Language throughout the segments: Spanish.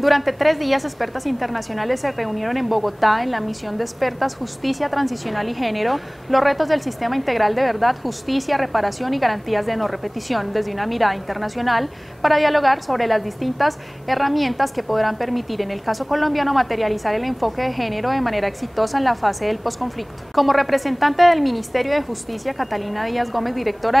Durante tres días, expertas internacionales se reunieron en Bogotá en la misión de expertas Justicia Transicional y Género, los retos del sistema integral de verdad, justicia, reparación y garantías de no repetición desde una mirada internacional para dialogar sobre las distintas herramientas que podrán permitir en el caso colombiano materializar el enfoque de género de manera exitosa en la fase del posconflicto. Como representante del Ministerio de Justicia, Catalina Díaz Gómez, directora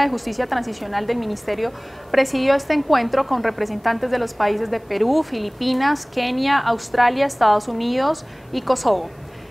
de Justicia Transicional del Ministerio, presidió este encuentro con representantes de los países de Perú, Filipinas, Kenia, Australia, Estados Unidos y Kosovo.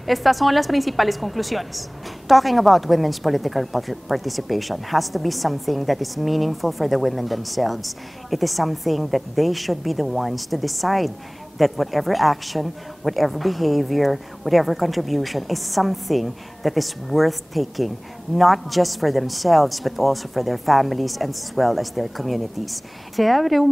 Estas son las principales conclusiones. Talking about women's political participation has to be something that is meaningful for the women themselves. It is something that they should be the ones to decide that whatever action, whatever behavior, whatever contribution is something that is worth taking, not just for themselves, but also for their families as well as their communities. Se abre un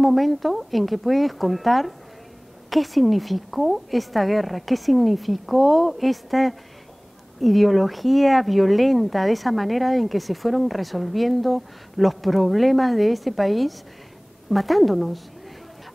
momento en que puedes contar qué significó esta guerra, qué significó esta ideología violenta, de esa manera en que se fueron resolviendo los problemas de este país matándonos.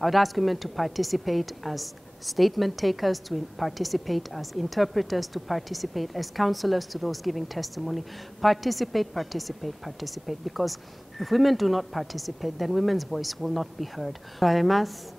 I would ask women to participate as statement takers, to participate as interpreters, to participate as counselors to those giving testimony. Participate, participate, participate, because if women do not participate, then women's voice will not be heard. Además,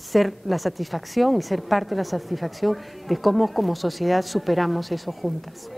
ser la satisfacción y ser parte de la satisfacción de cómo como sociedad superamos eso juntas.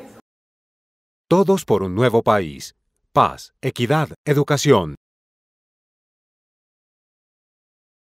Todos por un nuevo país. Paz, equidad, educación.